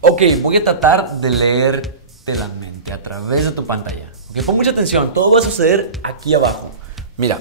Ok, voy a tratar de leerte la mente a través de tu pantalla. Ok, pon mucha atención, todo va a suceder aquí abajo. Mira,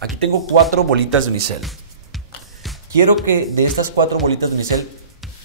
aquí tengo cuatro bolitas de unicel. Quiero que de estas cuatro bolitas de unicel,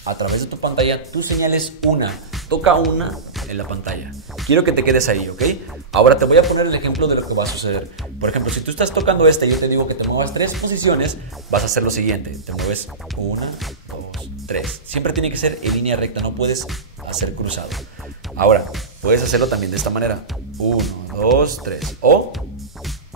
a través de tu pantalla, tú señales una. Toca una en la pantalla. Quiero que te quedes ahí, ¿ok? Ahora te voy a poner el ejemplo de lo que va a suceder. Por ejemplo, si tú estás tocando este y yo te digo que te muevas tres posiciones, vas a hacer lo siguiente. Te mueves una, dos, tres. Siempre tiene que ser en línea recta, no puedes hacer cruzado. Ahora, puedes hacerlo también de esta manera. Uno, dos, tres. O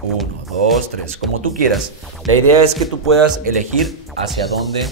uno, dos, tres, como tú quieras. La idea es que tú puedas elegir hacia dónde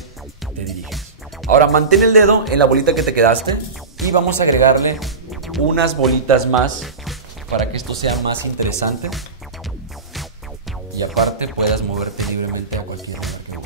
te diriges. Ahora mantén el dedo en la bolita que te quedaste y vamos a agregarle unas bolitas más para que esto sea más interesante y aparte puedas moverte libremente a cualquier lugar.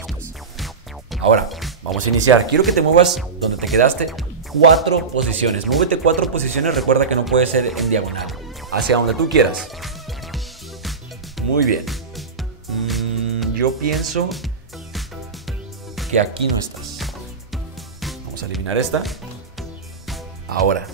Ahora, vamos a iniciar. Quiero que te muevas donde te quedaste cuatro posiciones. Muévete cuatro posiciones, recuerda que no puede ser en diagonal, hacia donde tú quieras. Muy bien. Mm, yo pienso que aquí no estás. Vamos a eliminar esta. Ahora,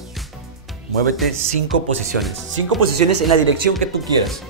muévete cinco posiciones. Cinco posiciones en la dirección que tú quieras.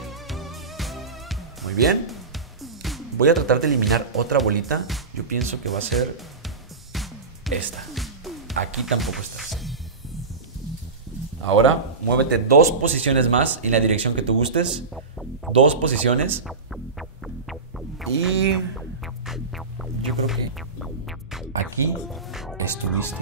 Muy bien. Voy a tratar de eliminar otra bolita. Yo pienso que va a ser esta. Aquí tampoco estás. Ahora, muévete dos posiciones más en la dirección que tú gustes. Dos posiciones. Y yo creo que aquí estuviste,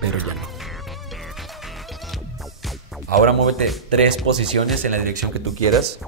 pero ya no. Ahora muévete tres posiciones en la dirección que tú quieras.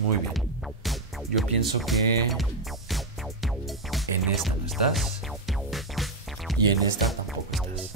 Muy bien. Yo pienso que en esta no estás. Y en esta tampoco estás.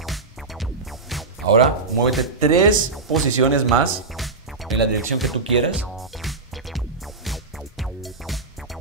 Ahora muévete tres posiciones más en la dirección que tú quieras.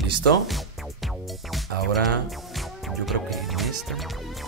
¿Listo? Ahora yo creo que en esta no estás.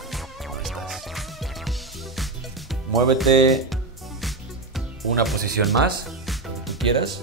Muévete una posición más, tú quieras.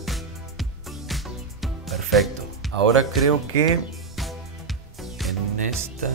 Perfecto. Ahora creo que en esta...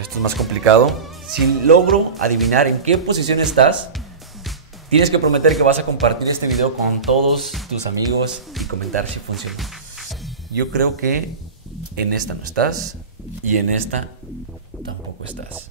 Esto es más complicado. Si logro adivinar en qué posición estás, tienes que prometer que vas a compartir este video con todos tus amigos y comentar si funcionó. Yo creo que en esta no estás y en esta tampoco estás.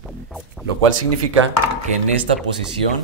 Lo cual significa que en esta posición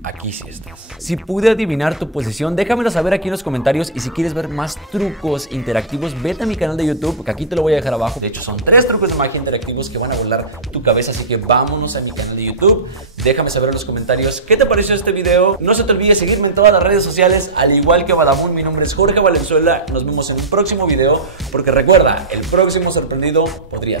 aquí sí estás. Si pude adivinar tu posición, déjamelo saber aquí en los comentarios y si quieres ver más trucos interactivos, vete a mi canal de YouTube, porque aquí te lo voy a dejar abajo. De hecho, son tres trucos de magia interactivos que van a volar tu cabeza, así que vámonos a mi canal de YouTube. Déjame saber en los comentarios qué te pareció este video. No se te olvide seguirme en todas las redes sociales, al igual que Badabun. Mi nombre es Jorge Valenzuela. Nos vemos en un próximo video, porque recuerda, el próximo sorprendido podría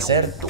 ser tú.